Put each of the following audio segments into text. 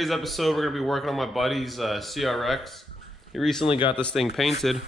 today's episode, we're gonna be working on my buddy's uh, CRX. He recently got this thing painted,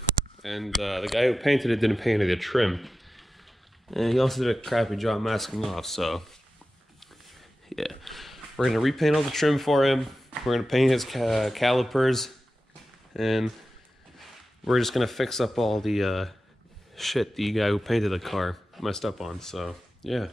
and uh, the guy who painted it didn't paint any of the trim. And he also did a crappy job masking off. So yeah, we're gonna repaint all the trim for him. We're gonna paint his ca- calipers, and we're just gonna fix up all the uh, shit the guy who painted the car messed up on. So yeah,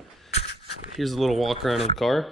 here's a little walk around of the car.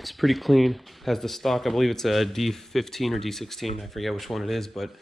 It's pretty clean. Has the stock, I believe it's a D15 or D16. I forget which one it is, but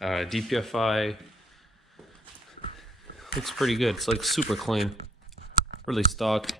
uh, DPFI looks pretty good. It's like super clean, really stock.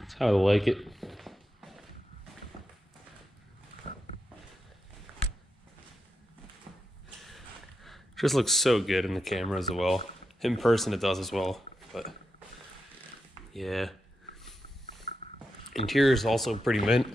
That's how I like it. Just looks so good in the camera as well. In person, it does as well, but yeah. Interior is also pretty mint.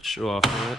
Show off that.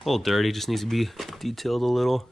A little dirty, just needs to be detailed a little.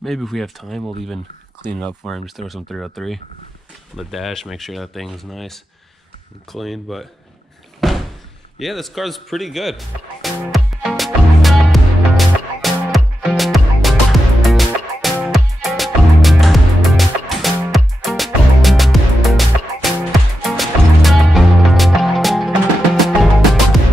Maybe if we have time, we'll even clean it up for him. Just throw some 303 on the dash, make sure that thing's nice and clean. But yeah, this car's pretty good.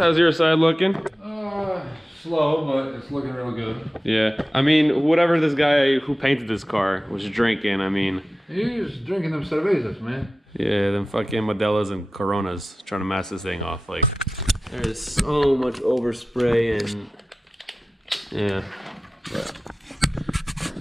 How's your side looking? Uh, slow, but it's looking real good. Yeah, I mean, whatever this guy who painted this car was drinking, I mean, He's drinking them cervezas, man. yeah, them fucking Modelas and Coronas trying to mask this thing off. Like, there's so much overspray and yeah. But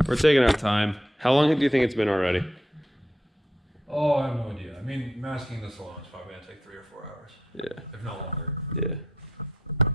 we're taking our time. How long do you think it's been already? Oh, I have no idea. I mean, masking this alone is probably gonna take three or four hours, Yeah, if not longer. yeah.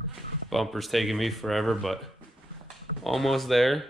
Bumper's taking me forever, but Almost there.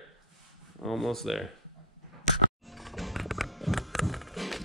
Almost there.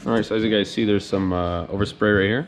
All right, so as you guys see, there's some uh, overspray right here.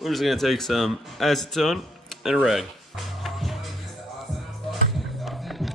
We're just gonna take some acetone and a rag.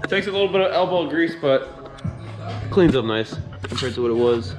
Takes a little bit of elbow grease, but cleans up nice compared to what it was.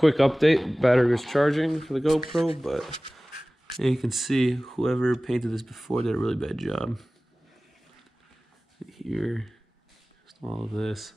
Quick update. Battery is charging for the GoPro, but you can see whoever painted this before did a really bad job. Here, all of this.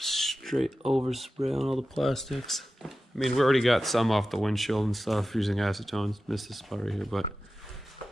Straight overspray on all the plastics. I mean, we already got some off the windshield and stuff using acetone. Missed this spot right here, but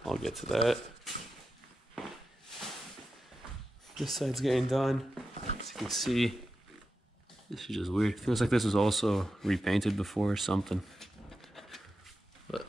I'll get to that. This side's getting done. As you can see, this is just weird. Feels like this was also repainted before or something. But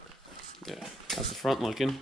yeah, how's the front looking?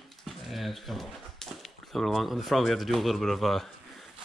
Yeah, it's coming on. Coming along. On the front, we have to do a little bit of uh,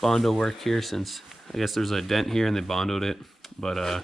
bondo work here since I guess there's a dent here and they bondoed it, but uh,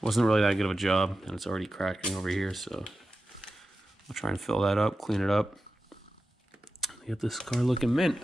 wasn't really that good of a job, and it's already cracking over here. So I'll try and fill that up, clean it up, get this car looking mint.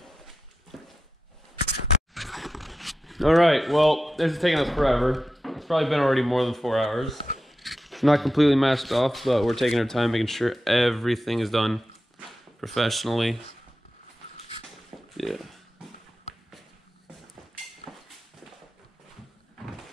All right, well, this is taking us forever. Probably been already more than four hours. Not completely masked off, but we're taking our time making sure everything is done professionally. Yeah.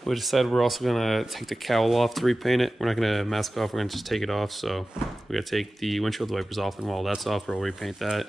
We decided we're also gonna take the cowl off to repaint it. We're not gonna mask off, we're gonna just take it off. So we gotta take the windshield wipers off and while that's off, we'll repaint that.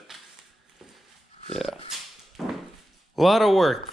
Yeah. A lot of work.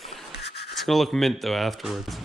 It's gonna look mint though afterwards.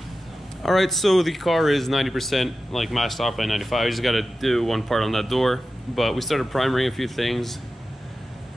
All right, so the car is 90% like masked off by 95. You just gotta do one part on that door. But we started primering a few things.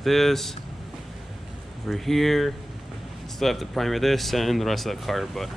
This, over here. Still have to primer this and the rest of the car, but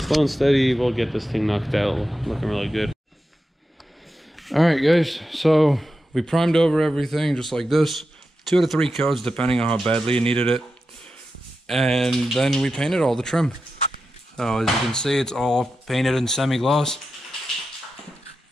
slow and steady, we'll get this thing knocked out. Looking really good. All right, guys. So we primed over everything just like this. Two to three coats, depending on how badly you needed it. And then we painted all the trim. So as you can see, it's all painted in semi-gloss.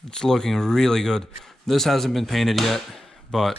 It's looking really good. This hasn't been painted yet, but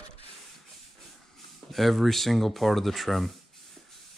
every single part of the trim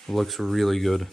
looks really good.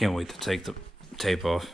Can't wait to take the tape off.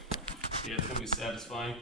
Yeah, it's gonna be satisfying.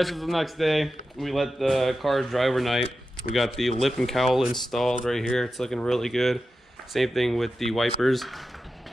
Right, it's the next day. We let the cars dry overnight. We got the lip and cowl installed right here. It's looking really good. Same thing with the wipers.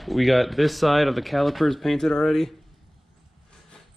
We got this side of the calipers painted already.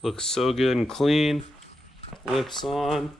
Looks so good and clean. Lips on.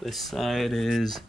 This side is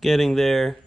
getting there.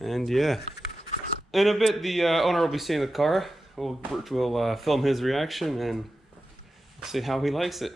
And yeah. In a bit, the uh, owner will be seeing the car. We'll, we'll uh, film his reaction and see how he likes it.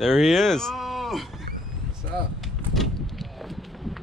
There he is. What's up?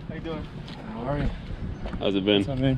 How you doing? How are you? How's it been? What's up, man?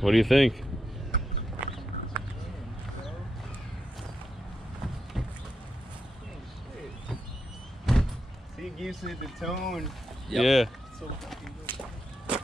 What do you think? See, it gives it the tone. Yep. Yeah. So fucking good.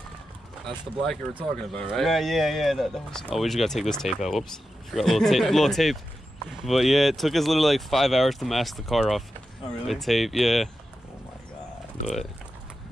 That's the black you were talking about, right? Yeah, yeah, yeah. That, that was. Oh, we just gotta take this tape out. Whoops. Forgot a little tape. little tape. But yeah, it took us literally like five hours to mask the car off Oh really? with tape. Yeah. Oh my god. But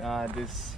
Nah, this.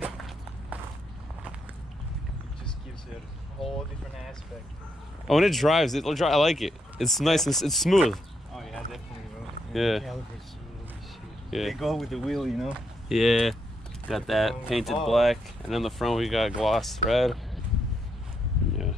It just gives it a whole different aspect. oh, when it drives, it dri I like it. It's nice and it's smooth. Oh yeah, definitely, Yeah. bro. The calipers, shit. Yeah. They go with the wheel, you know. Yeah. Got that oh, painted Oh. black, and on the front we got gloss red. Yeah.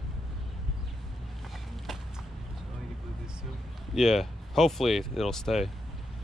So you put this too. Yeah. Hopefully it'll stay.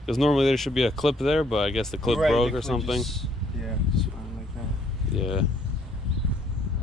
Because normally there should be a clip there, but I guess the clip Right, broke the or clip something. just- yeah, just like that. Yeah.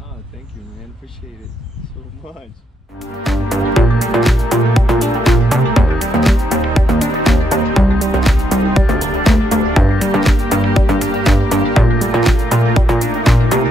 Oh, thank you, man. Appreciate it so much.